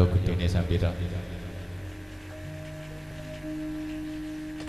Ayo kudune Sambira.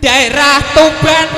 daerah Tuban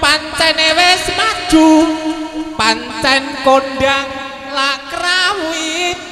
pancene wis maju pancen kondang lakrawitane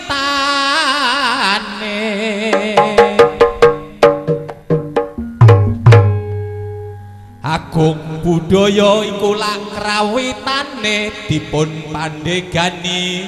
Agung budaya iku lakrawitane dipun pandegani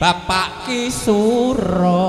Bapak Ki Surono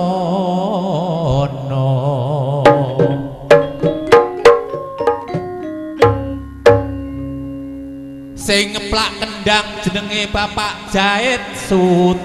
kondang jenenge Bapak Jait Sutejo.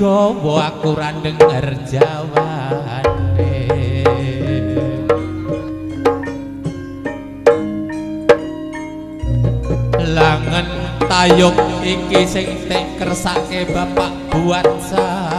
Digawa aku ra denger jawane Langen tayuk iki sing tek kersake bapak buat sak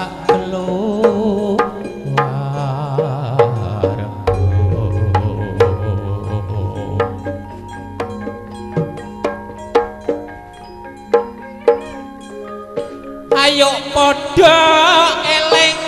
padha eling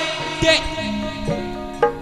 dek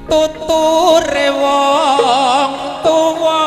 tuture wong tuwa.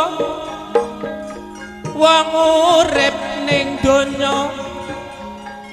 Wong urip ning donya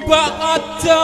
mbok aja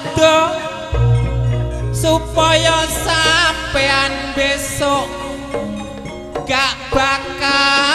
waspada supaya sampean besok gak bakal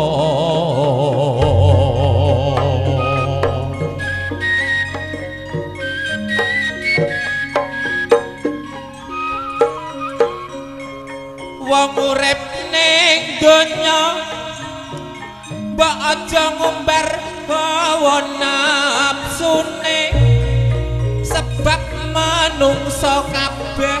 manungsa kabeh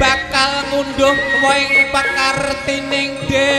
bakal ngunduh wing pakartining dhewe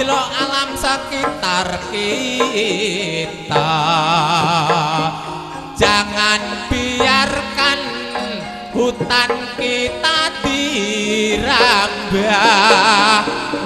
delok alam sekitar kita. Jangan biarkan hutan kita dirambah.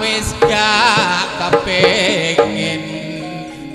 Wis gak kepengin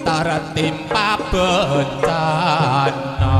tertimpa bencana.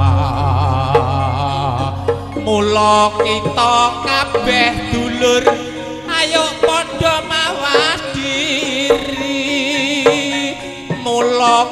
Mula kita kabeh dulur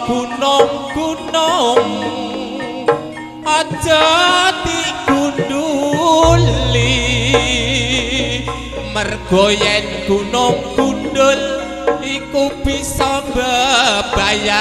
gunung gunung aja dikunduli mergo yen gunung gundul iku bisa bebayani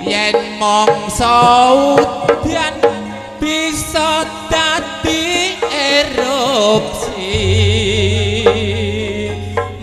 yen mongso udan bisa dadi erupsi.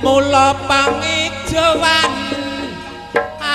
Mula pangijo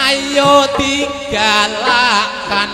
ayo digalakan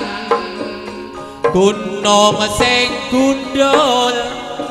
gunung sing gundul.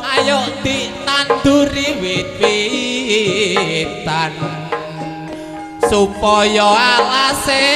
Ayo ditanduri wit-witan. Supaya alase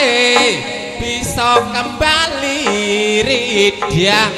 bisa kembali ridyang.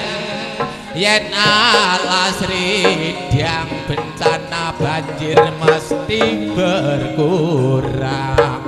Yen alas ridyang bencana banjir mesti berkurang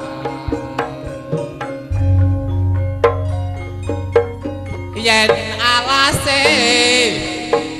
yen alase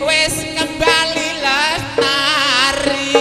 wis kembali lestari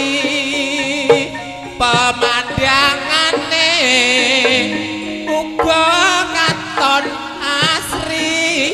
pemandangane uga katon asri.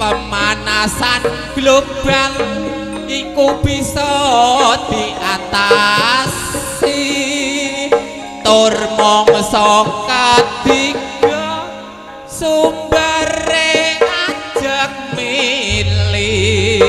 Pemanasan global iku bisa diatasi. Tur mongso ketiga sumbere ajak milih.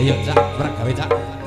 Ayo cak. Berak gawe cak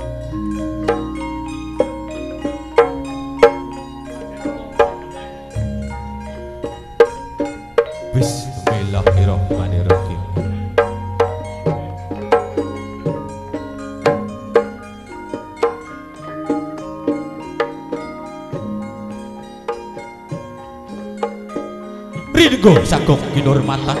Ringo sagok kinurmatan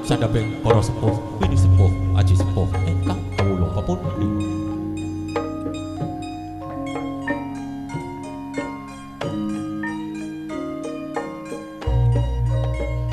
sadaping para sepuh bini sepuh aji sepuh ingkang kawula papundi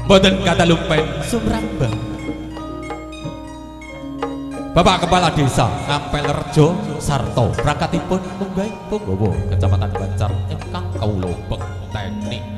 Boten kata lumpen sumrambah Bapak Kepala Desa Ampel Rejo Sarto Prakatipun Munggai Punggowo Kecamatan Bancar ingkang kawula bekteni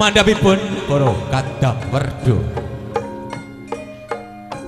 Mandapipun para kadang werdo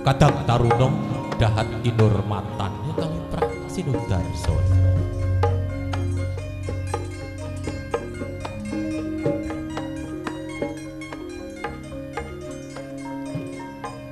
kadang taruno dahat kinurmatan ingkang prah sinundarsa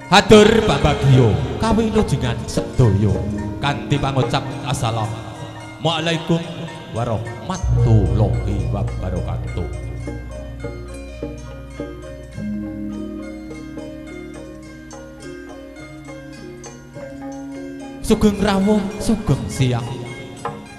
Hatur babagyo kawilujengan sedaya. Kanthi pangucap assalamualaikum warahmatullahi wabarakatuh Sugeng rawuh sugeng siang.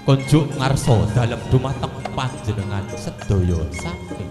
Konjuk ngarsa dalem dumateng panjenengan sedaya sami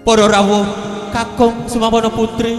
Para rawuh kakung sumamana putri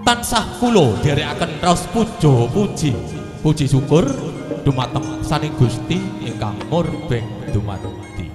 tansah kula dherekaken raos puja puji. Puji syukur dumateng saning Gusti ingkang murbeng dumati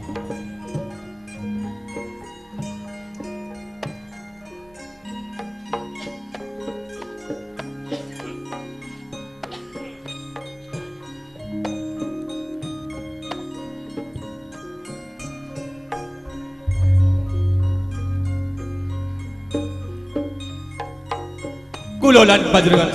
Kula lan panjenengan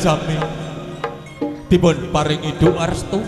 dipun paringi doa restu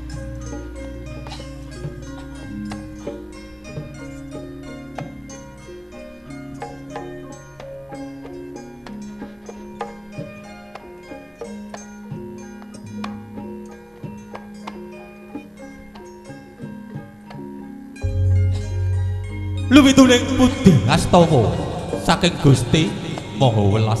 luwituning putih astana saking Gusti Maha Welas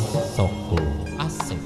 Asih.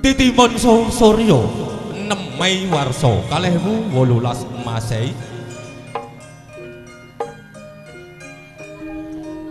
Titi Monso Suryo 6 Mei ewu wolulas Masehi.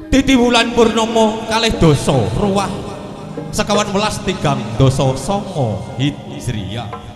Titi Wulan Purnomo kalih dosa. Ruwah sekawan welas tigang dosa songo Hijriyah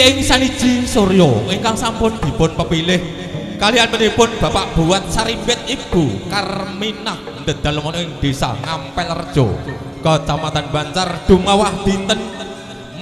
ing saniji Suryo ingkang sampun dipun pepilih. Kalian menipun Bapak Buat Sarimbet Ibu Karminah dedal ing desa Ngampel Rejo Kecamatan Bancar Dumawah dinten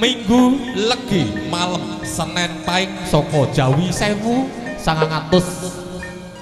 Minggu Legi malam Senin Paing Soko Jawi Sewu sangang atus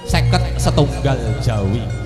seket setunggal Jawi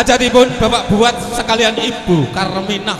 Hajatipun Bapak buat sekalian Ibu Karminah.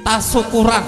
Tasukuran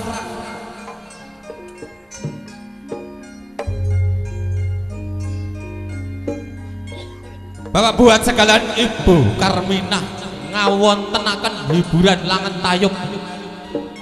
Bapak buat sekalian Ibu Karminah. Ngawontenaken hiburan langen tayub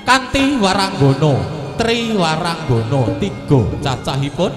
kanthi waranggono tri waranggono tiga cacahipun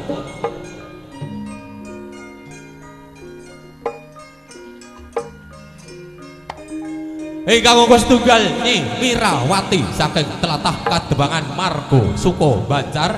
Ingkang monggo setunggal Nyi Mirawati saking telatah Kadebangan Margo Suko Banjar.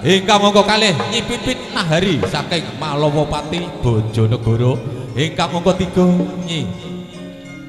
Ingkang monggo kalih Nyi Pipit Nahari saking Malowopati Bojonegoro. Ingkang monggo tiga Nyi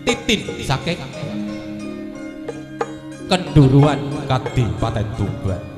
Titin saking Kenduruan Kadipaten Tuban.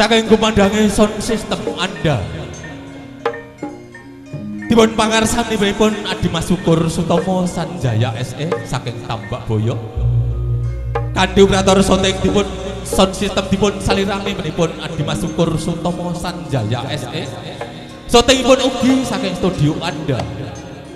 Saking kumandange sound system Anda. Dipun pangarsanipun Adimas Syukur Sutomo Sanjaya SE saking Tambak Boyo. Kanthi operator sounding dipun sound system dipun salirami menipun Adimas Syukur Sutomo Sanjaya SE Sotingipun ugi saking studio Anda.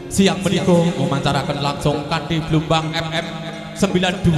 Siang menika memancarkan langsung kanthi Blumbang FM 92,5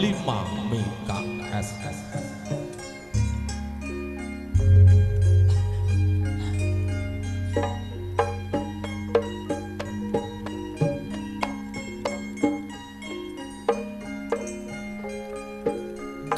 MHz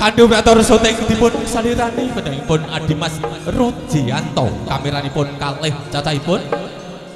Kandu operator syuting dipun salirani pedangipun Adimas Rujianto. Kameranipun kalih cacahipun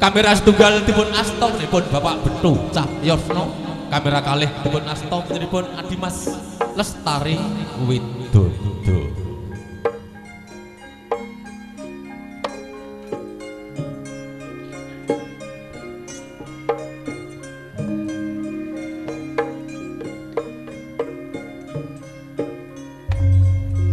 kamera setunggal dipun astonipun Bapak Betu Cahyosno. Kamera kalih dipun aston dipun Adimas Lestari Widodo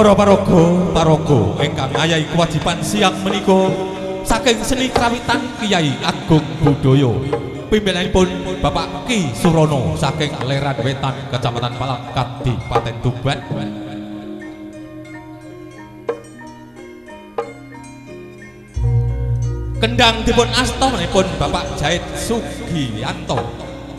Para paraga, paraga ingkang ngayahi kewajiban siang menika saking seni krawitan Kiai Agung Budaya. Pimpinanipun Bapak Ki Surono saking Leran Wetan Kecamatan Palak Kadipaten Tuban. Kendang dipun astonipun Bapak Jahit Sugiyanto.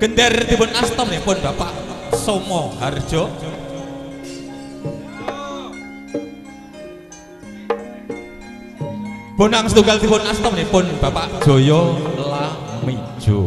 Gender dipun astonipun Bapak Somo Harjo. Bonang setunggal dipun astonipun Bapak Joyo Lamijo.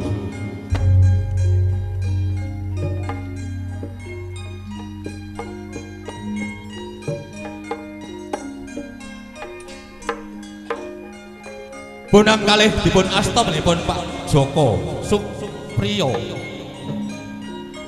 Bonang kalih dipun astonipun Pak Joko Supriyo.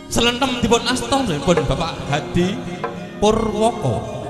Selentem dipun astonipun Bapak Hadi Purwoko.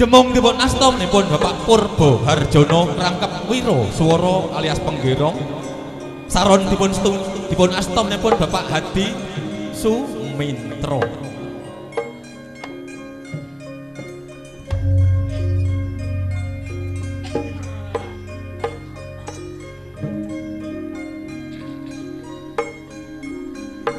Demung dipun astom nipun Bapak Purbo Harjono Rangkep Wiro Suworo alias Penggerong. Saron dipun stung dipun astom nipun Bapak Hadi Sumintro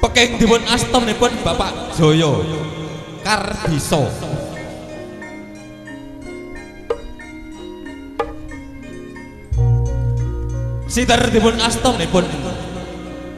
Peking dipun astom nipun Bapak Joyo Kardiso Sitar dipun astong dipun.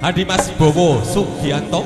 Hadimas Bowo Sugianto.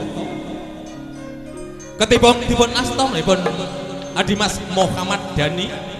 Ketibong dipun astong dipun. Hadimas Muhammad Dani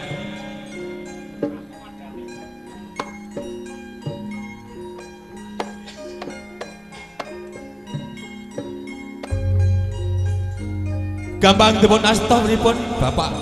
Gampang dipun astom dipun Bapak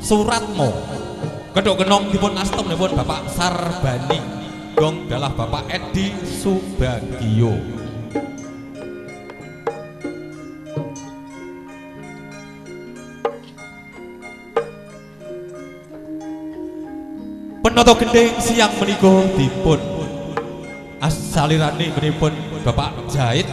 Suratmo. Kedok kenong dipun astom dipun Bapak Sarbani. Gong adalah Bapak Edi Subagio. Penoto gending siang menika dipun asalirane menipun Bapak Jahit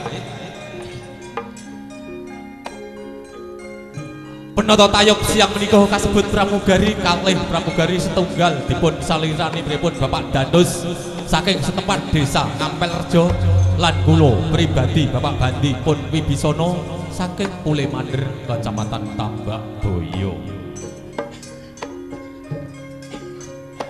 Penata tayub siang menika kasebut pramugari kalih pramugari setunggal dipun salirani pripun Bapak Danus saking setempat desa Ngampelrejo lan kula pribadi Bapak Bandi pun Wibisono saking Pulemander Kecamatan Tambak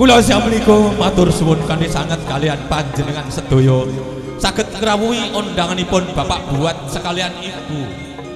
Kula menika matur suwun kanthi sanget kalian panjenengan sedaya. Saged ngrawuhi undanganipun Bapak buat sekalian Ibu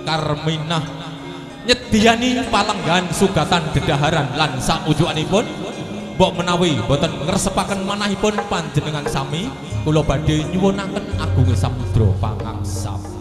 Karminah. Nyediani palenggan sugatan dedaharan lan saujukanipun mbok menawi boten ngresepaken manahipun panjenengan sami. Kula badhe nyuwunaken agung samudra pangaksami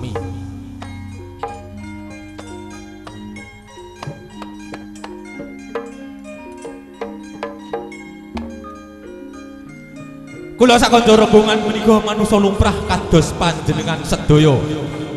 Kula sakonco rombongan menika manusa lumrah kados panjenengan sedaya.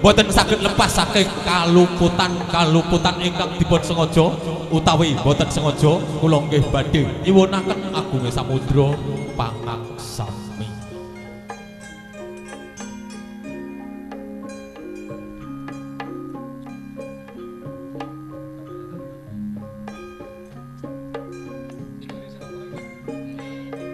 Boten saged lepas saking kaluputan kaluputan ingkang dipun sengaja utawi boten sengaja kula nggih badhe nyuwunaken agunge samudra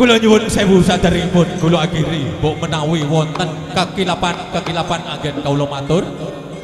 Kula nyuwun sewu saderengipun. Kula akhiri mbok menawi wonten kekilapan-kekilapan anggen kawula matur.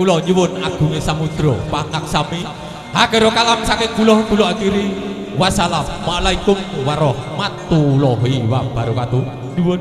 Kula nyuwun agunge samudra pangaksami akhir kalam saking kula kula akhiri. Wassalamualaikum warahmatullahi wabarakatuh. Nuwun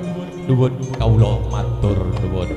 nuwun kawula matur nuwun